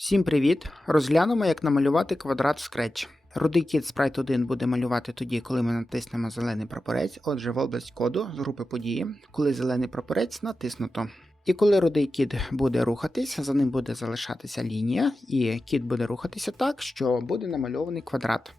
Всім привіт! Розглянемо, як намалювати квадрат в Scratch. Рудий кіт Sprite 1 буде малювати тоді, коли ми натиснемо зелений прапорець, отже, в область коду з групи події, коли зелений прапорець натиснуто. І коли рудий кіт буде рухатись, за ним буде залишатися лінія, і кіт буде рухатися так, що буде намальований квадрат.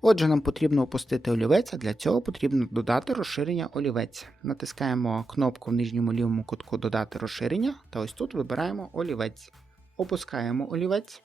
Отже, нам потрібно опустити олівець, а для цього потрібно додати розширення олівець. Натискаємо кнопку в нижньому лівому кутку Додати розширення та ось тут вибираємо олівець. Опускаємо олівець.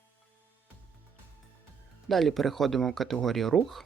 Далі переходимо в категорію рух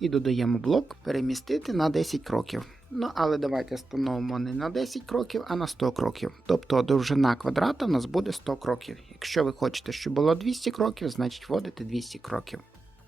і додаємо блок перемістити на 10 кроків. Ну, але давайте встановимо не на 10 кроків, а на 100 кроків. Тобто довжина квадрата у нас буде 100 кроків. Якщо ви хочете, щоб було 200 кроків, значить вводите 200 кроків.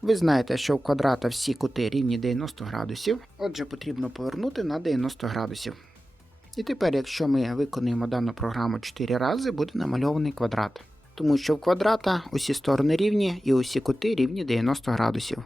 Ви знаєте, що у квадрата всі кути рівні 90 градусів, отже, потрібно повернути на 90 градусів. І тепер, якщо ми виконуємо дану програму 4 рази, буде намальований квадрат. Тому що в квадрата усі сторони рівні і усі кути рівні 90 градусів.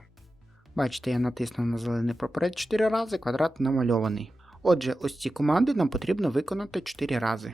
Бачите, я натиснув на зелений прапорець 4 рази, квадрат намальований. Отже, ось ці команди нам потрібно виконати 4 рази.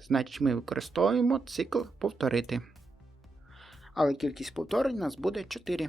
Значить, ми використовуємо цикл повторити. Але кількість повторень у нас буде 4.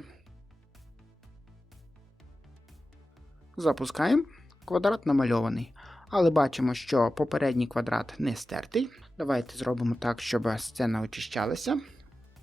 Запускаємо. Квадрат намальований. Але бачимо, що попередній квадрат не стертий. Давайте зробимо так, щоб сцена очищалася.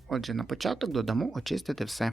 Отже, на початок додамо очистити все.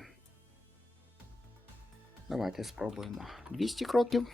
Давайте спробуємо 200 кроків.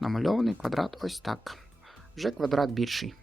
Намальований квадрат ось так. Вже квадрат більший.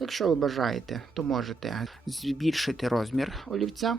Якщо ви бажаєте, то можете збільшити розмір олівця.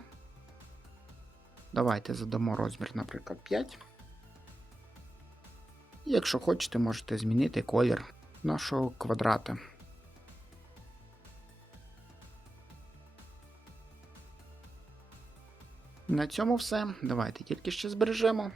Давайте задамо розмір, наприклад, 5. Якщо хочете, можете змінити колір нашого квадрата. На цьому все. Давайте тільки ще збережемо.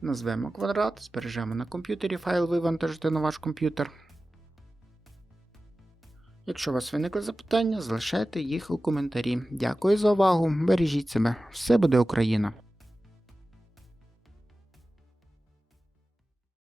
Назвемо квадрат, збережемо на комп'ютері файл вивантажити на ваш комп'ютер. Якщо у вас виникли запитання, залишайте їх у коментарі. Дякую за увагу. Бережіть себе. Все буде Україна!